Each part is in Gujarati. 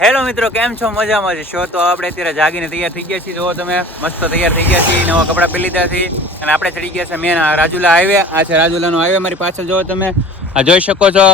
હેલો મિત્રો, કેમ છો? મજામાં જ છો? તો આપણે અત્યારે જાગીને તૈયાર થઈ ગયા છીએ. જો તમે, મસ્ત તૈયાર થઈ ગયા છીએ, નવા કપડાં પહેરી લીધા છીએ અને આપણે ચડી ગયા છે મેન રાજુલા હાઈવે. આ છે રાજુલાનો હાઈવે, મારી પાછળ જુઓ તમે. આ જોઈ શકો છો.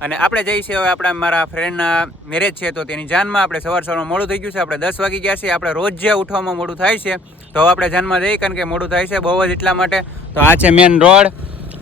અને આપણે જઈએ છીએ હવે આપણા મારા ફ્રેન્ડના મેરેજ છે, તો તેની જાનમાં આપણે સવાર સવારમાં મોડું થઈ ગયું છે. આપણે દસ વાગી ગયા છીએ. આપણે રોજ જે ઉઠવામાં મોડું થાય છે, તો હવે આપણે જાનમાં જઈએ, કારણ કે મોડું થાય છે બહુ જ એટલા માટે. તો આ છે મેન રોડ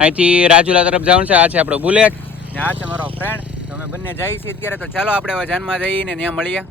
અહીંથી રાજુલા તરફ જવાનું છે. આ છે આપણો બુલેટ. અને આ છે મારો ફ્રેન્ડ બંને જઈએ છીએ અત્યારે, તો ચાલો આપણે હવે જાનમાં જઈને ત્યાં મળીએ.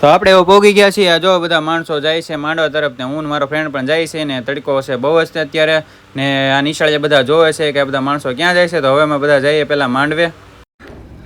તો આપણે એવો પોગી ગયા છીએ. જો બધા માણસો જાય છે માંડવા તરફ ને હું ને મારો ફ્રેન્ડ પણ જાય છે ને તડકો છે બહુ જ અત્યારે ને આ નિશાળે બધા જોવે છે કે બધા માણસો ક્યાં જાય છે. તો હવે અમે બધા જઈએ પહેલાં માંડવે.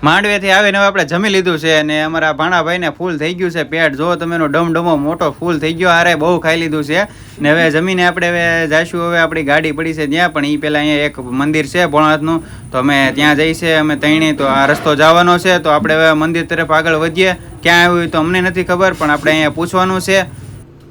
માંડવેથી આવીને આપણે જમી લીધું છે અને અમારા ભાણાભાઈને ફૂલ થઈ ગયું છે પેટ. જો તમે એનો ડમડમો મોટો ફૂલ થઈ ગયો, હારે બહુ ખાઈ લીધું છે. ને હવે જમીને આપણે હવે જઈશું હવે આપણી ગાડી પડી છે ત્યાં, પણ એ પહેલાં અહીંયા એક મંદિર છે ભોળાનાથનું. તો અમે ત્યાં જઈ અમે તૈણી તો આ રસ્તો જવાનો છે. તો આપણે હવે મંદિર તરફ આગળ વધીએ. ક્યાં આવ્યું તો અમને નથી ખબર, પણ આપણે અહીંયા પૂછવાનું છે.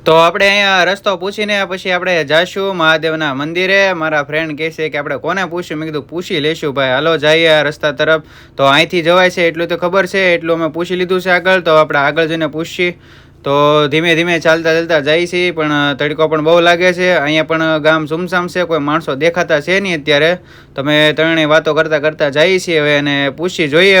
તો આપણે અહીંયા રસ્તો પૂછીને પછી આપણે જઈશું મહાદેવના મંદિરે. મારા ફ્રેન્ડ કહે છે કે આપણે કોને પૂછ્યું? મેં કીધું, પૂછી લેશું ભાઈ. હાલો, જઈએ આ રસ્તા તરફ. તો અહીંથી જવાય છે એટલું તો ખબર છે. એટલું અમે પૂછી લીધું છે આગળ. તો આપણે આગળ જઈને પૂછીએ. તો ધીમે ધીમે ચાલતા ચાલતા જઈએ છીએ પણ તડકો પણ બહુ લાગે છે. અહીંયા પણ ગામ સુમસામ છે, કોઈ માણસો દેખાતા છે નહીં અત્યારે. તમે ત્રણેય વાતો કરતાં કરતાં જઈએ છીએ હવે અને પૂછી જોઈએ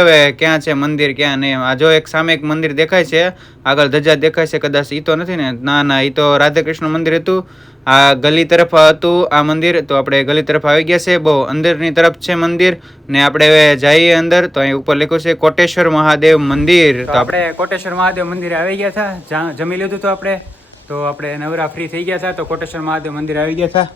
હવે ક્યાં છે મંદિર, ક્યાં નહીં. આ જો એક સામે એક મંદિર દેખાય છે, આગળ ધજા દેખાય છે, કદાચ એ તો નથી ને. ના ના એ તો રાધાકૃષ્ણ મંદિર હતું. આ ગલી તરફ હતું આ મંદિર, તો આપણે ગલી તરફ આવી ગયા છે. બહુ અંદરની તરફ છે મંદિર. ને આપણે જઈએ અંદર તો અહીં ઉપર લખ્યું છે કોટેશ્વર મહાદેવ મંદિર. તો આપણે કોટેશ્વર મહાદેવ મંદિરે આવી ગયા હતા જમી લીધું તો આપણે. તો આપણે નવરા ફ્રી થઈ ગયા હતા તો કોટેશ્વર મહાદેવ મંદિર આવી ગયા હતા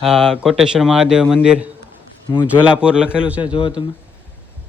હા કોટેશ્વર મહાદેવ મંદિર. હું જોલાપુર લખેલું છે જુઓ તમે.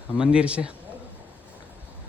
આ મંદિર છે.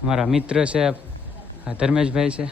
અમારા મિત્ર છે ધર્મેશભાઈ છે.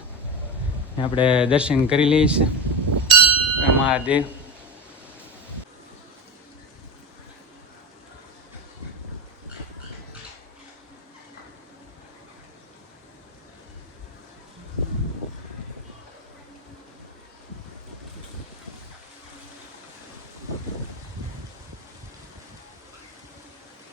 આપણે દર્શન કરી લઈએ છીએ. મહાદેવ.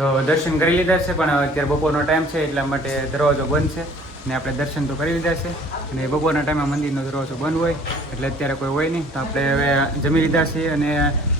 તો દર્શન કરી લીધા છે, પણ અત્યારે બપોરનો ટાઈમ છે, એટલા માટે દરવાજો બંધ છે ને આપણે દર્શન તો કરી લીધા છે. અને બપોરના ટાઈમે મંદિરનો દરવાજો બંધ હોય, એટલે અત્યારે કોઈ હોય નહીં. તો આપણે હવે જમી લીધા છીએ અને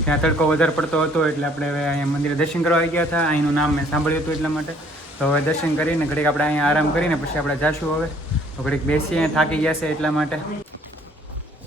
ત્યાં તડકો વધારે પડતો હતો, એટલે આપણે હવે અહીંયા મંદિરે દર્શન કરવા આવી ગયા હતા. અહીંનું નામ મેં સાંભળ્યું હતું એટલા માટે. તો હવે દર્શન કરીને ઘડીક આપણે અહીંયા આરામ કરીને પછી આપણે જાશું હવે. તો ઘડીક બેસીએ થાકી ગયા છે એટલા માટે.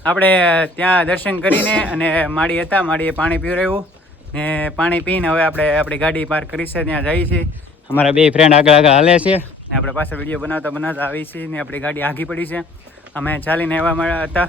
આપણે ત્યાં દર્શન કરીને અને માળી હતા, માળીએ પાણી પીવડાવ્યું ને પાણી પીને હવે આપણે આપણી ગાડી પાર્ક કરી છે, ત્યાં જઈએ છીએ. અમારા બે ફ્રેન્ડ આગળ આગળ હાલે છે. ને આપણે પાછળ વીડિયો બનાવતા બનાવતા આવી છીએ ને આપણી ગાડી આઘી પડી છે. અમે ચાલીને આવવા માંડ્યા હતા.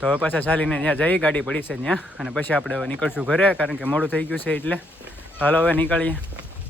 તો હવે પાછા ચાલીને ત્યાં જઈએ, ગાડી પડી છે ત્યાં. અને પછી આપણે હવે નીકળશું ઘરે, કારણ કે મોડું થઈ ગયું છે એટલે. હાલો હવે નીકળીએ.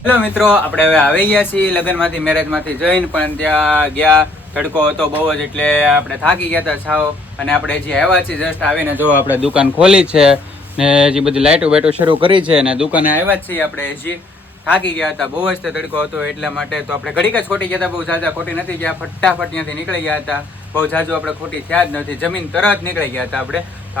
હેલો મિત્રો, આપણે હવે આવી ગયા છીએ લગ્નમાંથી મેરેજમાંથી જઈને, પણ ત્યાં ગયા તડકો હતો બહુ જ એટલે આપણે થાકી ગયા હતા સાવ. અને આપણે જે આવ્યા છીએ જસ્ટ આવીને જો આપણે દુકાન ખોલી છે. ને જે બધી લાઇટો બેટો શરૂ કરી છે ને દુકાને આવ્યા જ છીએ આપણે હજી. થાકી ગયા હતા, બહુ જ તડકો હતો એટલા માટે તો આપણે ઘડીક જ ખોટી ગયા હતા, બહુ ઝાઝા ખોટી નથી ગયા, ફટાફટ ત્યાંથી નીકળી ગયા હતા. બહુ ઝાઝું આપણે ખોટી થયા જ નથી, જમીન તરત નીકળી ગયા હતા આપણે. તો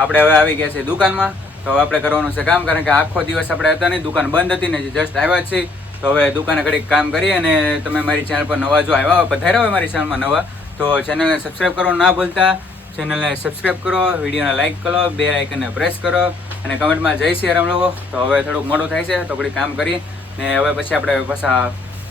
આપણે હવે આવી ગયા છીએ દુકાનમાં. તો હવે આપણે કરવાનું છે કામ, કારણ કે આખો દિવસ આપણે હતા નહીં, દુકાન બંધ હતી ને જસ્ટ આવ્યા જ છીએ. તો હવે દુકાને ઘડીક કામ કરીએ અને તમે મારી ચેનલ પર નવા જો આવ્યા હોય, પધાર્યા હોય મારી ચેનલમાં નવા, તો ચેનલને સબસ્ક્રાઈબ કરવાનું ના ભૂલતા. ચેનલને સબસ્ક્રાઈબ કરો, વિડીયોને લાઇક કરો બે આઇકનને પ્રેસ કરો. અને કમેન્ટમાં જય શ્રી રામ લોકો. તો હવે થોડુંક મોડું થાય છે, તો થોડી કામ કરી ને હવે પછી આપણે પાછા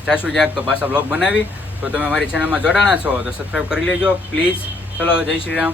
જાશું જ્યાંક તો પાછા બ્લોગ બનાવી. તો તમે મારી ચેનલમાં જોડાણા છો, તો સબસ્ક્રાઈબ કરી લેજો. પ્લીઝ ચલો, જય શ્રી રામ.